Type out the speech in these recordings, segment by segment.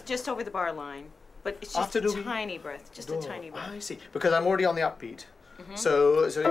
Just just over the bar line. But it's just After a tiny breath. Just a oh, tiny breath. I see. Because I'm already on the upbeat. Mm-hmm. So, so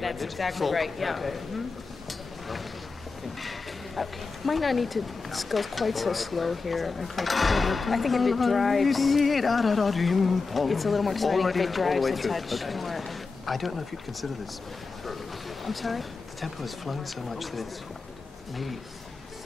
That's exactly right, yeah. Mm-hmm. Might not need to go quite so slow here. I think, I think if it drives, it's a little more exciting if it drives a touch more. I don't know if you'd consider this. I'm sorry? The tempo is flowing so much that it's maybe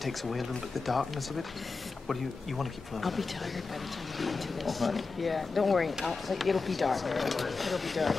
takes away a little bit the darkness of it. What do you you want to keep flowing? I'll be tired by the time we get to this. Yeah, don't worry. I'll, it'll be dark. It'll be dark.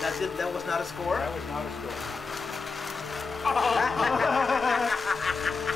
That did, that was not a score. That was not a score.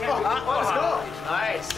oh, nice.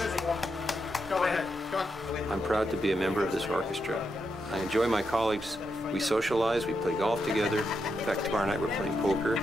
Go ahead. Go on. I'm proud to be a member of this orchestra. I enjoy my colleagues. We socialize, we play golf together. In fact, tomorrow night we're playing poker.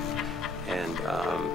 And, um,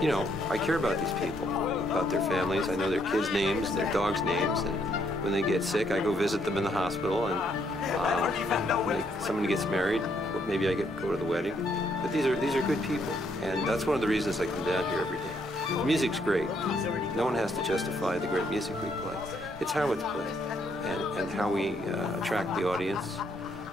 you know, I care about these people, about their families. I know their kids' names, their dogs' names, and when they get sick, I go visit them in the hospital. And um, when somebody gets married, maybe I get go to the wedding. But these are these are good people, and that's one of the reasons I come down here every day. The music's great. No one has to justify the great music we play. It's how it's played and, and how we uh, attract the audience.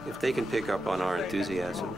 If they can pick up on our enthusiasm,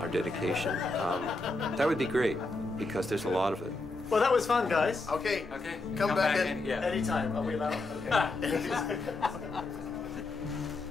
our dedication, um, that would be great because there's a lot of it. Well, that was fun, guys. Okay. Okay. Come, back, in. Yeah. Anytime. Are we allowed? Okay.